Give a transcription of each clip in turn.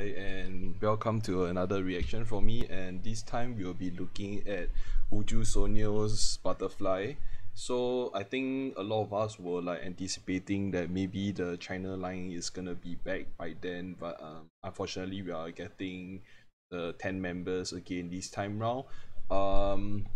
Hi and welcome to another reaction from me and this time we'll be looking at Uju Sonyo's Butterfly. So I think a lot of us were like anticipating that maybe the China line is gonna be back by then but um, unfortunately we are getting the 10 members again this time round. Um,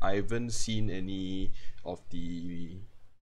I haven't seen any of the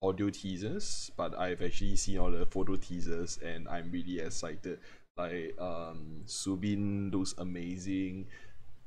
audio teasers but I've actually seen all the photo teasers and I'm really excited like um Subin looks amazing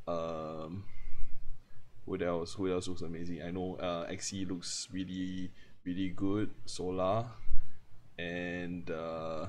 um what else who else looks amazing I know uh Exy looks really really good Seola and uh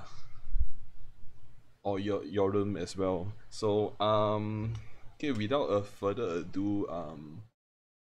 or your Yeoreum as well so um okay without a further ado um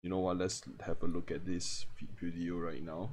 you know what let's have a look at this video right now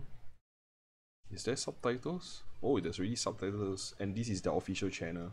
is there subtitles? Oh, there's really subtitles, and this is the official channel.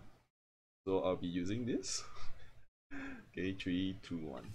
So I'll be using this. okay, three, two, one.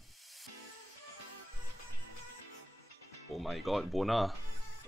Oh my god, Bona.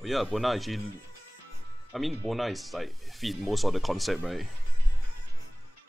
Oh yeah, Bona actually. I mean, Bona is like feed most of the concept, right?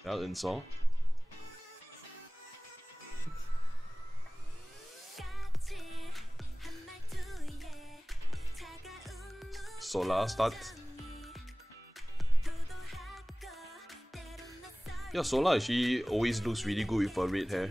Yeah, and so. Seola start. Yeah, Seola actually always looks really good with her red hair.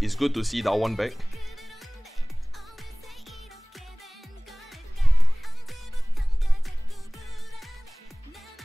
It's good to see that one back.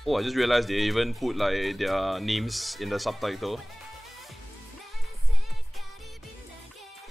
Oh, I just realized they even put like their names in the subtitle.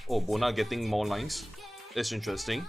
Oh, Bona getting more lines. That's interesting.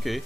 Okay.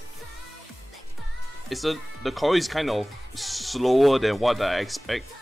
It's a the choreo is kind of slower than what I expect.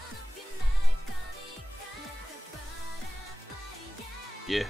Yeah.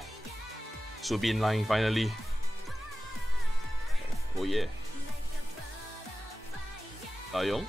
Should be in line finally. Oh yeah. Taeyong.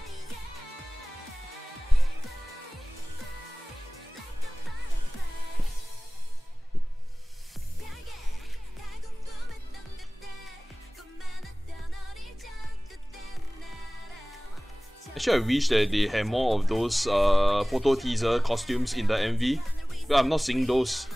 Actually, I wish that they had more of those uh, photo teaser costumes in the MV. But I'm not seeing those.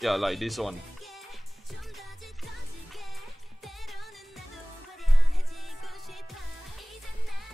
Yeah, like this one.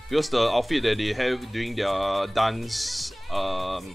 Because the outfit that they have during their dance um,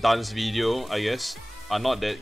dance video, I guess, are not that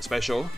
special.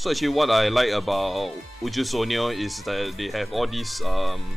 So actually what I like about Uju is that they have all these um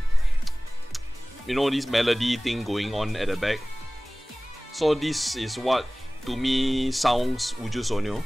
you know this melody thing going on at the back. So this is what to me sounds Uju.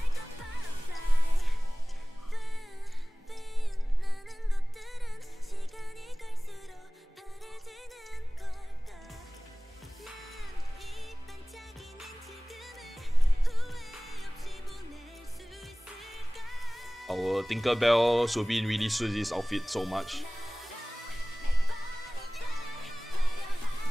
Our Tinkerbell Subin really suits this outfit so much.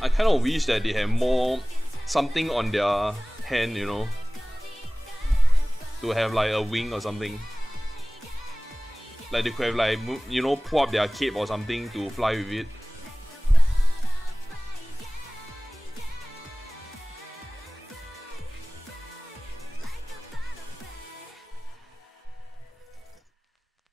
I kind of wish that they had more something on their hand, you know, to have like a wing or something. Like they could have like you know pull up their cape or something to fly with it.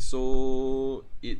So it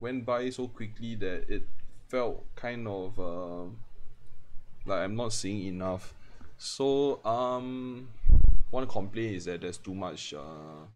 went by so quickly that it felt kind of uh, like I'm not seeing enough. So um, one complaint is that there's too much uh,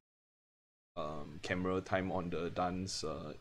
um, camera time on the dance. Uh,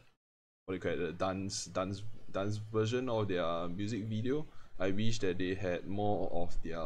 what do you call it? The dance dance dance version of their music video I wish that they had more of their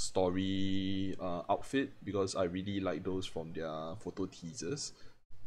story uh, outfit because I really like those from their photo teasers.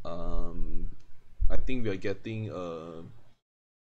Um I think we are getting a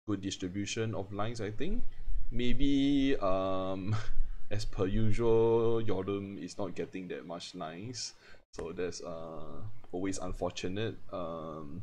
good distribution of lines I think. Maybe um as per usual Yodam is not getting that much lines. So that's uh always unfortunate. Um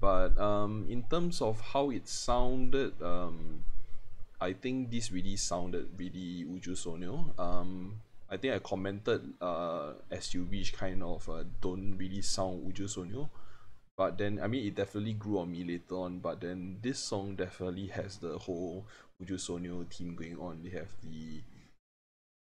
but um in terms of how it sounded um I think this really sounded really Uju Sonyo um I think I commented uh as you wish kind of uh, don't really sound Uju Sonyo but then I mean it definitely grew on me later on but then this song definitely has the whole Uju Sonyo theme going on. They have the you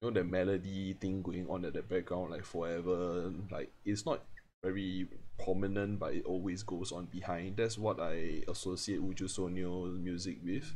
know the melody thing going on at the background like forever. Like it's not very prominent but it always goes on behind. That's what I associate Uju Sonyo music with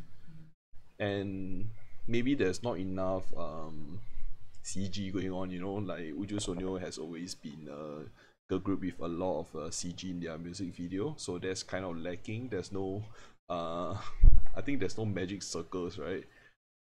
and maybe there's not enough um C_G going on you know like Uju Sonyo has always been a girl group with a lot of uh, C_G in their music video. So that's kind of lacking. There's no uh I think there's no magic circles right?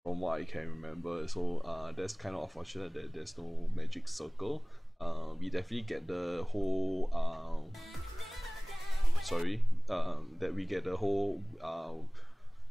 From what I can remember. So uh that's kind of unfortunate that there's no magic circle. Uh we definitely get the whole uh sorry um that we get the whole uh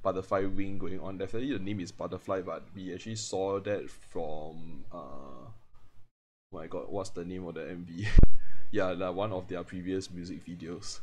butterfly wing going on. Definitely the name is butterfly but we actually saw that from uh oh my god what's the name of the M_V yeah like one of their previous music videos.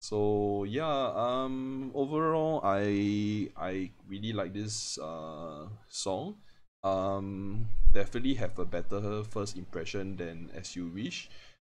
So yeah um overall I I really like this uh song. Um definitely have a better first impression than as you wish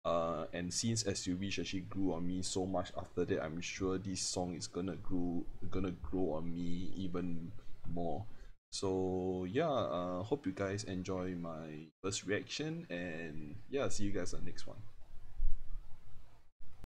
uh and since as you wish actually grew on me so much after that I'm sure this song is gonna grow gonna grow on me even more. So yeah uh hope you guys enjoy my first reaction and yeah see you guys on the next one